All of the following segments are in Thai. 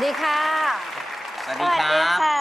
สดีค่ะ สวัสสดีวัสคดีรับค่ะ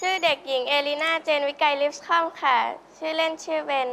ชื่อเด็กหญิงเอลิน่าเจนวิกัยลิฟส์คอมค่ะ ชื่อเล่นชื่อเบน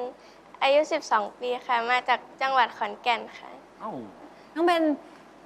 อายุ 12 ปีค่ะ มาจากจังหวัดขอนแก่นค่ะ เอ้าน้องเป็น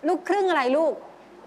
ลูกครึ่งอะไรลูก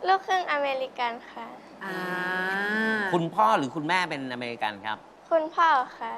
ลูกครึ่งอเมริกันค่ะ อ่า คุณพ่อหรือคุณแม่เป็นอเมริกันครับ คุณพ่อค่ะ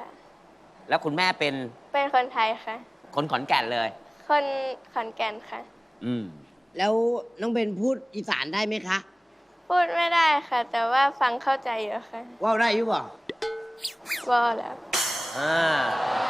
แล้วคุณแม่เป็น เป็นคนไทยค่ะ คนขอนแก่นเลย คนขอนแก่นค่ะ อืม แล้วน้องเบนพูดอีสานได้ไหมคะ พูดไม่ได้ค่ะ แต่ว่าฟังเข้าใจอยู่ค่ะว่าวได้อยุบ่วอแล้ว อ่า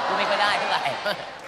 พูดไม่ค่อยได้เท่าไหร่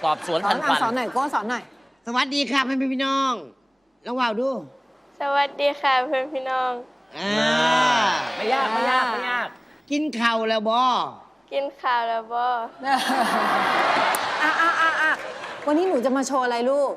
ตอบสวนสอทันนอะควัน สอนหน่อยโก้สอนหน่อย สวัสดีค่ะพ่อแม่พี่น้องลองว่าวดูสวัสดีค่ะเพื่อนพี่น้อง อ่าไม่ยาก ไม่ยาก ไม่ยาก กินข้าวแล้วบ่กินข้าวแล้วบออะอะอะอะวันนี้หนูจะมาโชว์อะไรลูก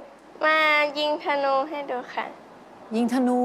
มายิงธนูให้ดูค่ะ ยิงธนู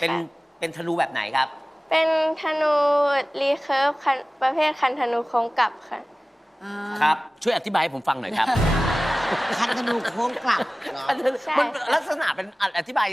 เป็น เป็นธนูแบบไหนครับ เป็นธนูรีเคิร์ฟคันประเภทคันธนูโค้งกลับค่ะอ่าครับ ช่วยอธิบายให้ผมฟังหน่อยครับคันธนูโค้งกลับเหรอใช่ มันลักษณะเป็นอธิบาย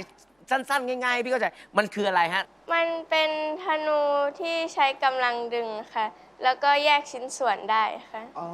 สั้น ๆ ง่าย ๆ พี่เข้าใจ มันคืออะไรฮะ มันเป็นธนูที่ใช้กำลังดึงค่ะ แล้วก็แยกชิ้นส่วนได้ค่ะ อ๋อ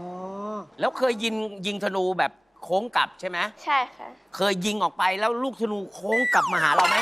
แล้วเคยยิงยิงธนูแบบโค้งกลับใช่ไหม ใช่ค่ะ เคยยิงออกไปแล้วลูกธนูโค้งกลับมาหาเราไหม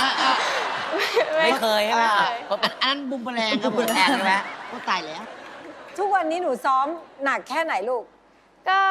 ไม่เคยใช่ไหมไม่เคยเพราะอันอันนั้นบุมแมลงครับบุมแมลงใช่ไหมก็ตายแล้ว ทุกวันนี้หนูซ้อมหนักแค่ไหนลูก ก็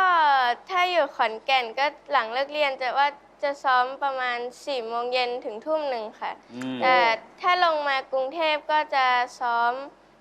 ถ้าอยู่ขอนแก่นก็หลังเลิกเรียนจะว่าจะซ้อมประมาณ4ี่โมงเย็นถึงทุ่มหนึ่งค่ะ อืม แต่ถ้าลงมากรุงเทพก็จะซ้อม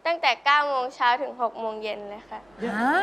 ตั้งแต่9โมงเช้าถึง6โมงเย็นเลยค่ะ ฮะ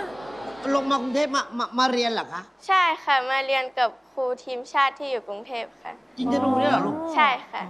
ลงมากรุงเทพมามามาเรียนเหรอคะใช่ค่ะมาเรียนกับครูทีมชาติที่อยู่กรุงเทพค่ะยิงธนูเนี่ยเหรอลูก ใช่ค่ะ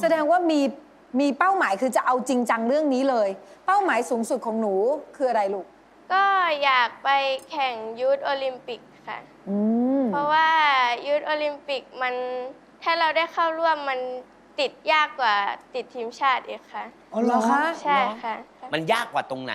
แสดงว่ามีมีเป้าหมายคือจะเอาจริงจังเรื่องนี้เลย เป้าหมายสูงสุดของหนูคืออะไรลูก ก็อยากไปแข่งยูทโอลิมปิกค่ะ อืมเพราะว่ายูทโอลิมปิกมันถ้าเราได้เข้าร่วมมันติดยากกว่าติดทีมชาติอีกค่ะ อ๋อเหรอเหรอคะ ใช่ค่ะ มันยากกว่าตรงไหน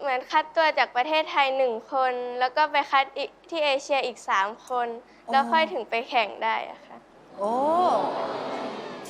เหมือนคัดตัวจากประเทศไทยหนึ่งคน แล้วก็ไปคัดอีกที่เอเชียอีก3คน แล้วค่อยถึงไปแข่งได้อะค่ะ โอ้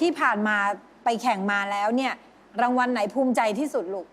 ที่ผ่านมาไปแข่งมาแล้วเนี่ย รางวัลไหนภูมิใจที่สุดลูก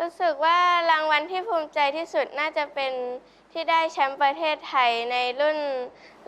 รู้สึกว่ารางวัลที่ภูมิใจที่สุดน่าจะเป็นที่ได้แชมป์ประเทศไทยในรุ่น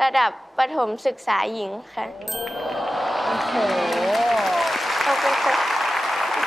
ระดับประถมศึกษาหญิงค่ะ โอ้โหขอบคุณค่ะ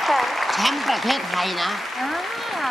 ค่ะแชมป์ประเทศไทยนะอ่า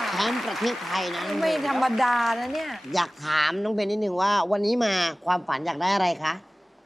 แชมป์ประเทศไทยนะน้องเบไม่นธรรมดานะเนี่ย อยากถามน้องเบนนิดนึงว่า วันนี้มาความฝันอยากได้อะไรคะ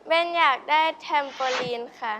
เบนอยากได้แทมโปลีนค่ะ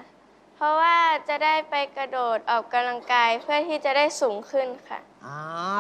เพราะว่าจะได้ไปกระโดดออกกำลังกายเพื่อที่จะได้สูงขึ้นค่ะ อ๋อ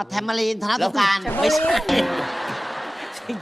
แทมมารีนธนตุการแล้วไม่ใช่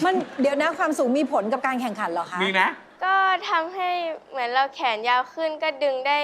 มันเดี๋ยวนะความสูงมีผลกับการแข่งขันเหรอคะ มีไหมก็ทำให้เหมือนเราแขนยาวขึ้นก็ดึงได้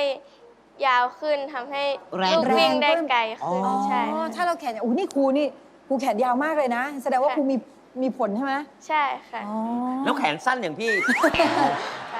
ยาวขึ้นทำให้แรงลูกขึ้นวิ่งได้ไกลขึ้นอ๋อ ใช่ถ้าเราแขนยาวอู้นี่ครูนี่ครูแขนยาวมากเลยนะ แสดงว่าค่ะครูมีมีผลใช่ไหมใช่ค่ะ อ๋อ แล้วแขนสั้นอย่างพี่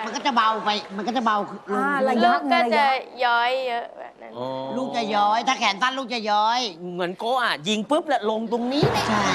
มันก็จะเบาไป มันก็จะเบาลงอ่าด้วยระลูยะกก็จะย้อยเยอะแบบนั้นลูกจะย้อย ถ้าแขนสั้นลูกจะย้อย เหมือนโกะอะ ยิงปุ๊บแล้วลงตรงนี้เลยใช่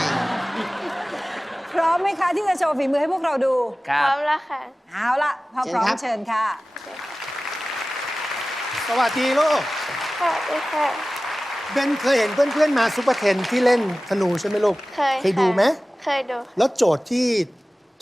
พร้อมไหมคะที่จะโชว์ฝีมือให้พวกเราดูครัพร้อบมแล้วค่ะ เอาละพอพร้อมเชิญค่ะ สวัสดีลูก สวัสดีค่ะ เบนเคยเห็นเพื่อนๆมาซุปเปอร์เทนที่เล่นธนูใช่ไหมลูกเคยเคยดูไหม เคยดูค่ะแล้วโจทย์ที่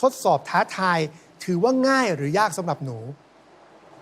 ทดสอบท้าทาย ถือว่าง่ายหรือยากสำหรับหนู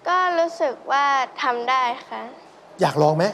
ก็รู้สึกว่าทำได้ค่ะ อยากลองไหม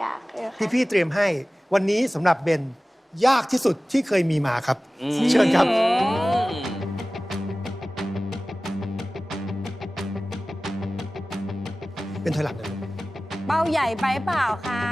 อยากอยู่ค่ะพี่ๆเตรียมให้ วันนี้สำหรับเบนยากที่สุดที่เคยมีมาครับ อืม เชิญครับอืมเป็นถอยหลังเลยลูกเป้าใหญ่ไปเปล่าคะ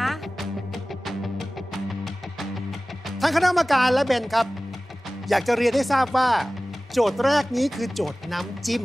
ทางคณะกรรมการและเบนครับ อยากจะเรียนให้ทราบว่า โจทย์แรกนี้คือโจทย์น้ำจิ้ม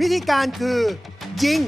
วิธีการคือ ยิง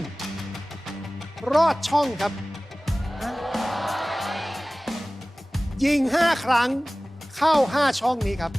รอดช่องครับ ยิง 5 ครั้งเข้า 5 ช่องนี้ครับ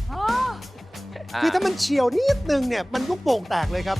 คือถ้ามันเฉียวนิดนึงเนี่ย มันลูกโป่งแตกเลยครับ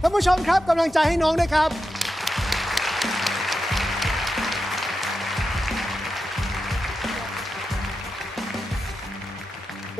ท่านผู้ชมครับกำลังใจให้น้องด้วยครับ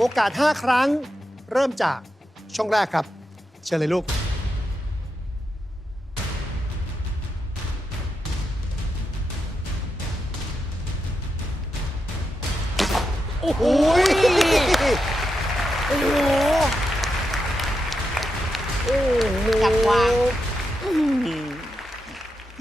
โอกาส 5 ครั้ง เริ่มจากช่องแรกครับ เชิญเลยลูก โอ้โหโอ้โหโอ้โหจับวาง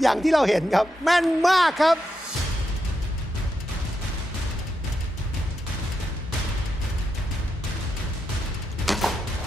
อย่างที่เราเห็นครับ แม่นมากครับ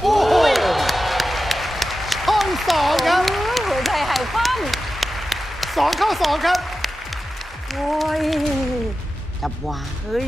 โอ้โหช่องสองครับหัวใจหายคว่สองเข้าสองครับำโอ้ยจับวางเฮ้ย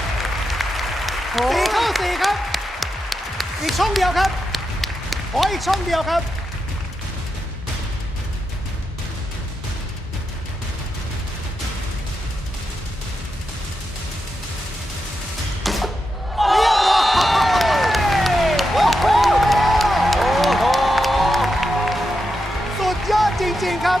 ริง ๆ ครับ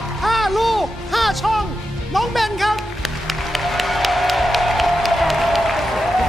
5 ลูก 5 ช่อง น้องเบนครับ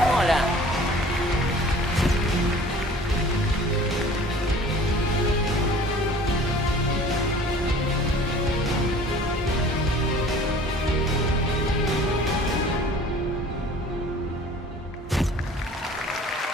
หมดอะ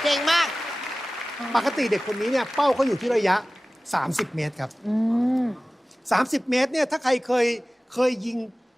เก่งมาก ปกติเด็กคนนี้เนี่ยเป้าเขาอยู่ที่ระยะ 30 เมตรครับ 30 เมตรเนี่ยถ้าใครเคยเคยยิง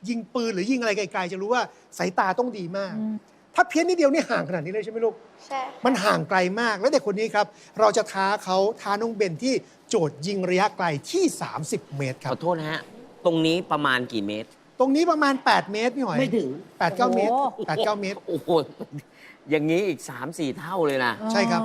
ยิงปืนหรือยิงอะไรไกลๆจะรู้ว่าสายตาต้องดีมาก ถ้าเพี้ยนนิดเดียวนี่ห่างขนาดนี้เลยใช่ไหมลูกใช่ค่ะมันห่างไกลมากแล้วเด็กคนนี้ครับ เราจะท้าเขาท้าน้องเบนที่โจทย์ยิงระยะไกลที่ 30 เมตรคขรับอโทษนะฮะ ตรงนี้ประมาณกี่เมตร ตรงนี้ประมาณ 8 เมตรพี่หอยไม่ถึง 8 9 เมตรโอ้8 9 เมตร โอ้โห อย่างนี้อีก 3 4 เท่าเลยนะ ใช่ครับ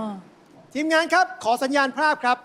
ทีมงานครับ ขอสัญญาณภาพครับ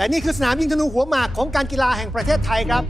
และนี่คือสนามยิงธนูหัวหมากของการกีฬาแห่งประเทศไทยครับ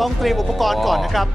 ต้องเตรียมอุปกรณ์ก่อนนะครับ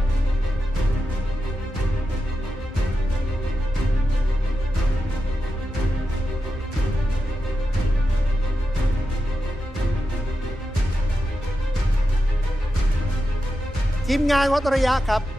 ทีมงานวัดระยะครับ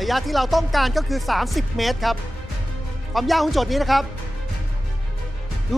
ระยะที่เราต้องการก็คือ 30 เมตรครับ ความยากของโจทย์นี้นะครับ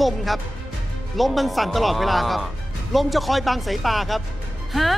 ลมครับ ลมมันสั่นตลอดเวลาครับ ลมจะคอยบังสายตาครับ ฮะ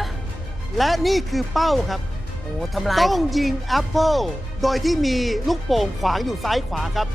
และนี่คือเป้าครับ โอ้ทำลาย ต้องยิงแอปเปิลโดยที่มีลูกโป่งขวางอยู่ซ้ายขวาครับ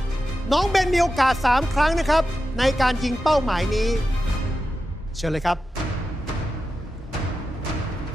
น้องเบนมีโอกาส 3 ครั้งนะครับ ในการยิงเป้าหมายนี้ เชิญเลยครับ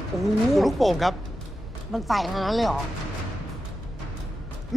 โอ้โหดูลูกโป่งครับ มันใส่ขนาดนั้นเลยเหรอ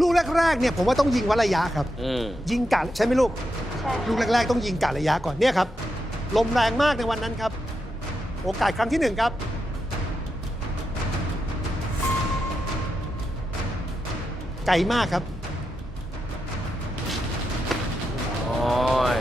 ลูกแรกๆเนี่ยผมว่าต้องยิงวัดระยะครับ อืม ยิงกะใช่ไหมลูก ใช่ลูกแรก ๆ ต้องยิงกะระยะก่อนเนี่ยครับ ลมแรงมากในวันนั้นครับ โอกาสครั้งที่หนึ่งครับ ไกลมากครับ โอ้ย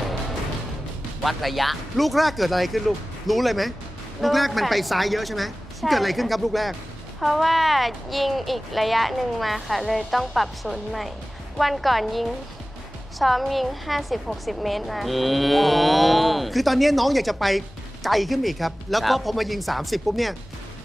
วัดระยะ ลูกแรกเกิดอะไรขึ้นลูก รู้เลยไหม ลูกแรกมันไปซ้ายเยอะใช่ไหมเกิดอะไรขึ้นครับลูกแรก เพราะว่ายิงอีกระยะหนึ่งมาค่ะ เลยต้องปรับศูนย์ใหม่ วันก่อนยิงซ้อมยิง 50-60 เมตรมาอืม คือตอนนี้น้องอยากจะไปไกลขึ้นอีกครับ แล้วก็ครับ พอมายิง 30 ปุ๊บเนี่ย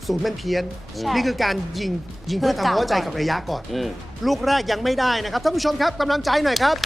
ศูนย์มันเพี้ยน ใช่ นี่คือการยิงยิงเพื่อทำความเข้าใจกับระยะก่อน อืม ลูกแรกยังไม่ได้นะครับท่านผู้ชมครับกำลังใจหน่อยครับ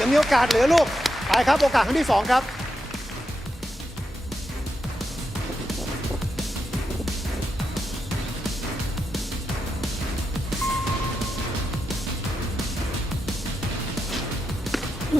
ยังมีโอกาสเหลือลูกไปครับโอกาสครั้งที่2ครับ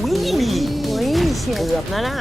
อุ้ยโอ้ยเฉียดเกือบนะน่ะ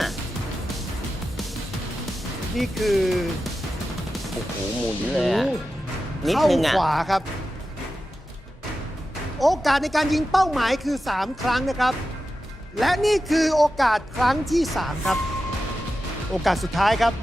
นี่คือโอ้โหหมุนเลยอะนิดเข้านึงอะ ขวาครับ โอกาสในการยิงเป้าหมายคือ 3 ครั้งนะครับ และนี่คือโอกาสครั้งที่ 3 ครับ โอกาสสุดท้ายครับ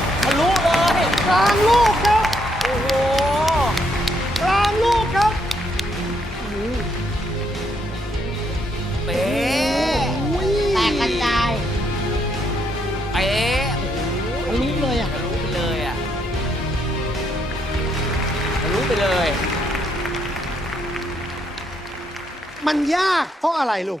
เพราะอะไรลูก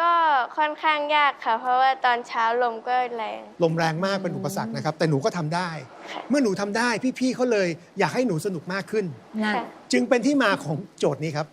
ก็ค่อนข้างยากค่ะ เพราะว่าตอนเช้าลมก็แรง ลมแรงมากเป็นอุปสรรคนะครับ แต่หนูก็ทำได้ค่ะเมื่อหนูทำได้พี่ๆเขาเลย อยากให้หนูสนุกมากขึ้นนั่นค่ะ จึงเป็นที่มาของโจทย์นี้ครับ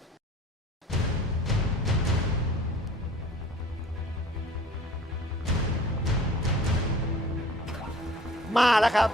มาแล้วครับ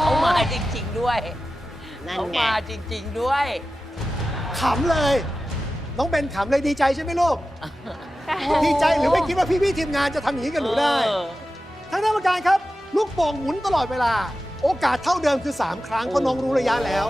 เขามาจริง ๆ ด้วยนั่นเขาไงมาจริง ๆ ด้วย ขำเลย น้องเบนขำเลยดีใจใช่ไหมลูกค่ะดีใจหรือไม่คิดว่าพี่ๆทีมงานจะทำอย่างนี้กับหนูได้เออทางกรรมการครับ ลูกโป่งหมุนตลอดเวลา โอกาสเท่าเดิมคือ 3 ครั้งเพราะน้องรู้ระยะแล้ว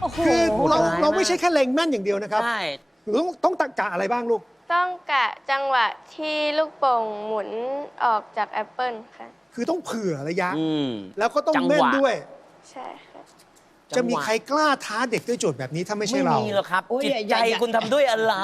โอ้โหคือเราโหดร้ายมาก เราไม่ใช่แค่เล็งแม่นอย่างเดียวนะครับใช่ หนูต้องต้องตะกะอะไรบ้างลูก ต้องกะจังหวะที่ลูกโป่งหมุนออกจากแอปเปิลค่ะ คือต้องเผื่อระยะ อืม แล้วก็ต้องจังหวะ แม่นด้วย ใช่ค่ะ จะมีใครกล้าท้าเด็กด้วยโจทย์แบบนี้ถ้าไม่ใช่ไม่เรา มีหรอกครับโอ้ยจิตอย่าใจอย่า คุณทำด้วยอะไร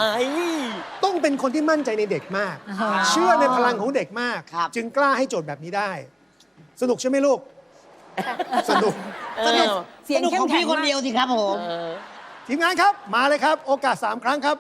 ต้องเป็นคนที่มั่นใจในเด็กมาก อ่าเชื่อในพลังของเด็กมาก ครับ จึงกล้าให้โจทย์แบบนี้ได้ สนุกใช่ไหมลูกค่ะสนุก เอสนุกอเสียงสนุกเข้มของแข็งพี่คนมากเดียวสิครับผม เออทีมงานครับ มาเลยครับ โอกาส 3 ครั้งครับ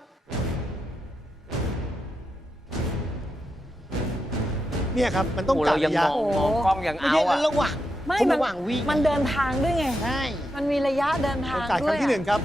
เนี่ยครับ มันต้องโอ้กะเรายังระยะมองมองกล้องยังไม่เอาใช่อะ ระหว่าง ไม่คนมันระหว่างวิ่งมันเดินทางด้วยไง ใช่มันมีระยะเดินทาโองกาสคด้รั้วยงที่หนึ่งครับ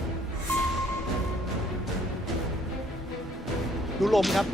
ดูลมครับ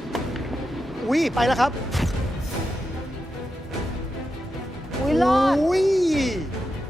อุ้ยไปแล้วครับอุ้ยรอดอุ้ย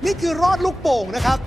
นี่คือรอดลูกโป่งนะครับ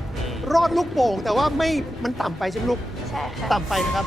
รอดลูกโป่ง แต่ว่าไม่มันต่ำไปใช่ไหมลูก ใช่ค่ะต่ำไปนะครับ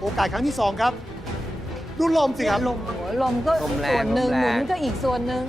โอกาสครั้งที่สองครับ ดูลมสิครับ ลมโอ้ยลมก็ลมแรงส่วนหนึ่งลมหแรมุงนก็อีกส่วนหนึ่ง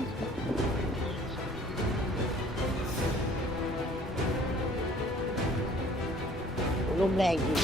มแรงจริง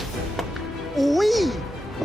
อุ้ย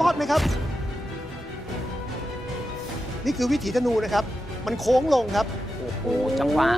รอดไหมครับ นี่คือวิถีธนูนะครับ มันโค้งลงครับ โอ้โห จังหวะ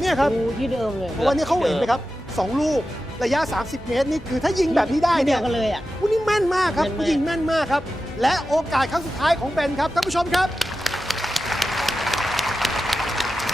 เนี่ยครับ ดูที่เดิมเลยเพราะว่านี่เขาเห็นไหมครับสองลูกระยะ 30 เมตร นี่คือถ้ายิงแบบนี้ได้ที่เนี่เดียยวกันเลยอะวันนี้แม่นมากครับแม่นมาก ผู้ยิงแม่นมากครับ และโอกาสครั้งสุดท้ายของเบนครับท่านผู้ชมครับ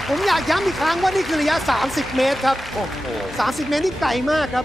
ผมอยากย้ำอีกครั้งว่านี่คือระยะ 30 เมตรครับ โอ้โห30 เมตรนี่ไกลมากครับ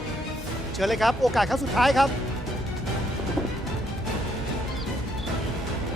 เชิญเลยครับ โอกาสครั้งสุดท้ายครับ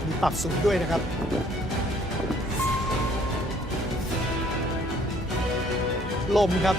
มีปรับสูงด้วยนะครับ ลมครับ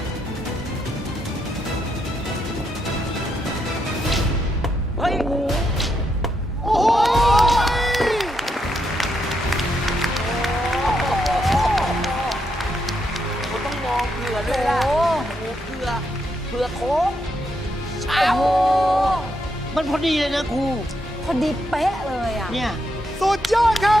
ดีเป๊ะเลยอะ เนี่ย สุดยอดครับ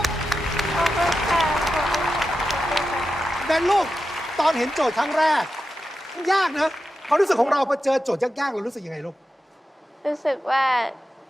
ขอบคุณค่ะขอบคุณค่ะแบนลูกตอนเห็นโจทย์ครั้งแรกมันยากนะความรู้สึกของเราพอเจอโจทย์ยากๆเรารู้สึกยังไงลูก รู้สึกว่า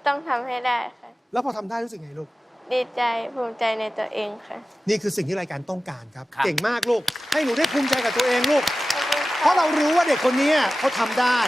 ต้องทำให้ได้ค่ะ แล้วพอทำได้รู้สึกยังไงลูก ดีใจภูมิใจในตัวเองค่ะ นี่คือสิ่งที่รายการต้องการครับ ครับ เก่งมากลูก ให้หนูได้ภูมิใจกับตัวเองลูก ขอบคุณเพค่ะราะเรารู้ว่าเด็กคนนี้เขาทำได้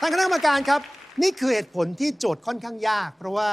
ทางคณะกรรมการครับ นี่คือเหตุผลที่โจทย์ค่อนข้างยาก เพราะว่า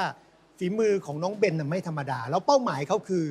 ฝีมือของน้องเบนน่ะไม่ธรรมดา แล้วเป้าหมายเขาคือ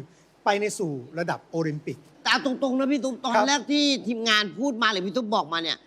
ไปในสู่ระดับโอลิมปิกแต่เอาตรงๆนะพี่ตุ๊กตอนครับแรกที่ทีมงานพูดมาหรือพี่ตุ๊กบอกมาเนี่ย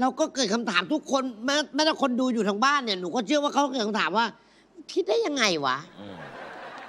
เราก็เกิดคำถามทุกคนแม้แม้แต่คนดูอยู่ทางบ้านเนี่ยหนูก็เชื่อว่าเขาเกิดคำถามว่า คิดได้ยังไงวะอืม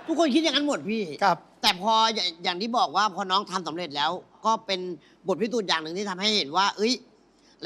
ทุกคนคิดอย่างนั้นหมดพี่ ครับ แต่พออย่างอย่างที่บอกว่าพอน้องทำสำเร็จแล้ว ก็เป็นบทพิสูจน์อย่างหนึ่งที่ทำให้เห็นว่า เอ้ย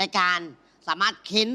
รายการสามารถเค้น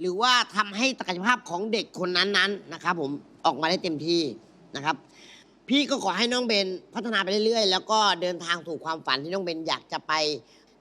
หรือว่าทำให้ศักยภาพของเด็กคนนั้นๆนะครับ ผมออกมาได้เต็มที่นะครับ พี่ก็ขอให้น้องเบนพัฒนาไปเรื่อยๆ แล้วก็เดินทางสู่ความฝันที่น้องเบนอยากจะไป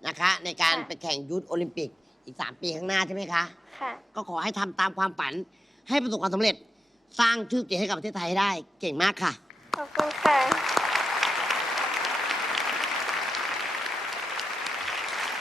นะคะ ในการไปแข่งยูทโอลิมปิกอีก 3 ปีข้างหน้าใช่ไหมคะ ค่ะ ก็ขอให้ทำตามความฝันให้ประสบความสำเร็จสร้างชื่อเสียงให้กับประเทศไทยให้ได้เก่งมากค่ะ ขอบคุณค่ะ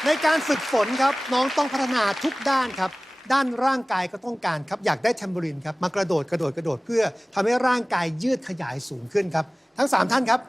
ในการฝึกฝนครับน้องต้องพัฒนาทุกด้านครับ ด้านร่างกายก็ต้องการครับ อยากได้แทมโบลินครับ มากระโดดกระโดดกระโดดเพื่อทำให้ร่างกายยืดขยายสูงขึ้นครับ ทั้ง 3 ท่านครับ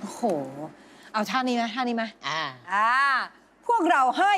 โอ้โห เอาท่านี้ไหมท่านี้ไหมอ่า อ่า พวกเราให้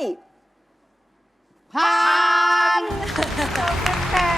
ผ่านค่ะ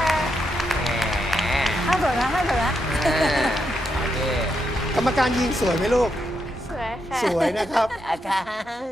ห้าสวยนะห้าสวยนะ โอเค กรรมการยิงสวยไหมลูกสวย ค่ะสวยนะครับ อาการ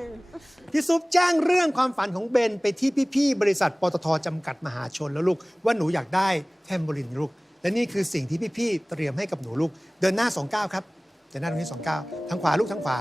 พี่ซุปแจ้งเรื่องความฝันของเบนไปที่พี่ๆบริษัทปตทจำกัดมหาชนแล้วลูก ว่าหนูอยากได้แทมโบลินลูก และนี่คือสิ่งที่พี่ๆเตรียมให้กับหนูลูก เดินหน้า 29 ครับเดินหน้าตรงนี้ 29 ทางขวาลูกทางขวา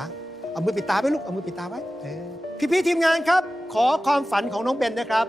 เอามือปิดตาไว้ลูกเอามือปิดตาไว้เออพี่ๆทีมงานครับ ขอความฝันของน้องเบนนะครับ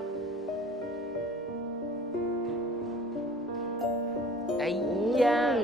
ไอ้ย่าง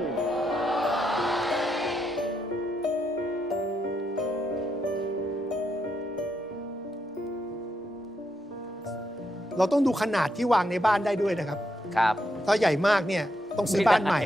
เราต้องดูขนาดที่วางในบ้านได้ด้วยนะครับ ครับ ถ้าใหญ่มากเนี่ยต้องซื้อบ้านใหม่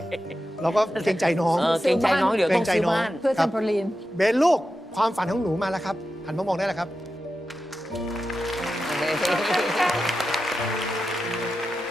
เราก็เกรงใจน้อง เออเกรงใจน้องเดี๋ยวต้องซื้อบ้าน เพื่อครัเทบมโพลีน เบนลูกความฝันของหนูมาแล้วครับหันมามองได้แล้วครับ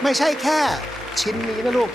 ไม่ใช่แค่ชิ้นนี้นะลูก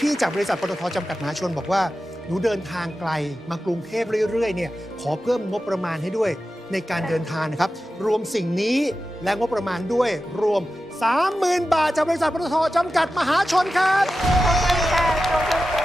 พี่ๆจากบริษัทปตทจำกัดมหาชนบอกว่า หนูเดินทางไกลมากรุงเทพเรื่อยๆเนี่ยขอเพิ่มงบประมาณให้ด้วยในการเดินทางนะครับ รวมสิ่งนี้และงบประมาณด้วยรวม 30,000 บาทจากบริษัทปตทจำกัดมหาชนครับ ขอบคุณค่ะขอบคุณค่ะ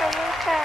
ขอบคุณค่ะ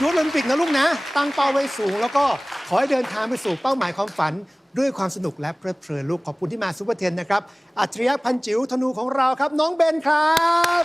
ยุทธโอลิมปิกนะลูกนะ ตั้งเป้าไว้สูง แล้วก็ขอให้เดินทางไปสู่เป้าหมายความฝัน ด้วยความสนุกและเพลิดเพลินลูกขอบคุณที่มาซูเปอร์เทนนะครับ อัจฉริยะพันจิ๋วธนูของเราครับ น้องเบนครับ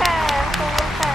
ค่ะขอบคุณค่ะ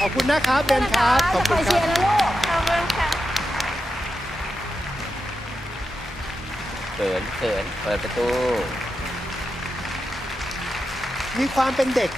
ขอบคุณนะครับเบนครับ ขอบคุณคเชียรับ ร์นะลูก เขินเขินเปิดประตู มีความเป็นเด็ก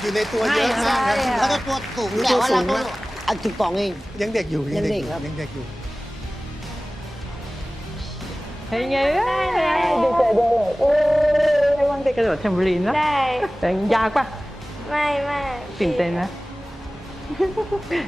อยู่ในตัวเยอะมากนะใช่แล้วก็ตัวสูงดูแต่ตัวว่าสูเรางก็มากอันจุดสองเอง ยังเด็กอยู่ยังเด็กอยู่ยังเด็กครับยังเด็กอยู่เป็นไงเอ้ยดีใจด้วยโอ้ยไม่ว่างได้กระโดดแทมโบลีนนะได้แต่ยากปะไม่ไม่ตื่นเต้นนะ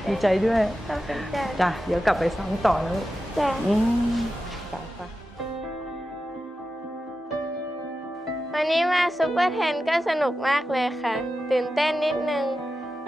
ดีใจด้วยขอบคุณจ้ะจ้ะเดี๋ยวกลับไปซ้อมต่อนะลูกจ้ะอืมจ้ะไป นี้มาซุปเปอร์เทนก็สนุกมากเลยค่ะ ตื่นเต้นนิดนึง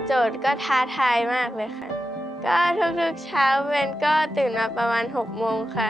โจทย์ก็ท้าทายมากเลยค่ะ ก็ทุกๆเช้าเวนก็ตื่นมาประมาณ6โมงค่ะ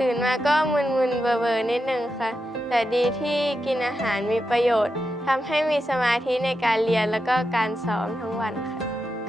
ตื่นมาก็มึนๆเบอร์ๆนิดนึงค่ะ แต่ดีที่กินอาหารมีประโยชน์ทำให้มีสมาธิในการเรียนแล้วก็การซ้อมทั้งวันค่ะ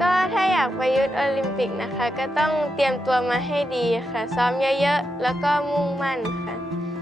ก็ถ้าอยากไปยุทธโอลิมปิกนะคะ ก็ต้องเตรียมตัวมาให้ดีค่ะ ซ้อมเยอะๆ แล้วก็มุ่งมั่นค่ะ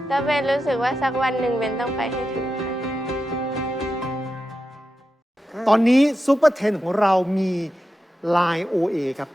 แล้วเบนรู้สึกว่าสักวันหนึ่งเบนต้องไปให้ถึงค่ะ ตอนนี้ซูเปอร์เทนของเรามี Line OA ครับ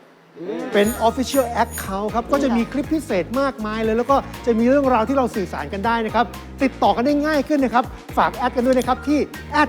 เป็น Official Account ครับ ก็จะมีคลิปพิเศษมากมายเลย แล้วก็จะมีเรื่องราวที่เราสื่อสารกันได้นะครับ ติดต่อกันได้ง่ายขึ้นนะครับ ฝากแอดกันด้วยนะครับ ที่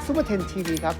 Super 10 TV ครับ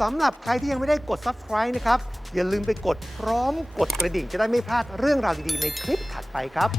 สำหรับใครที่ยังไม่ได้กด Subscribe นะครับ อย่าลืมไปกดพร้อมกดกระดิ่งจะได้ไม่พลาดเรื่องราวดีๆ ในคลิปถัดไปครับ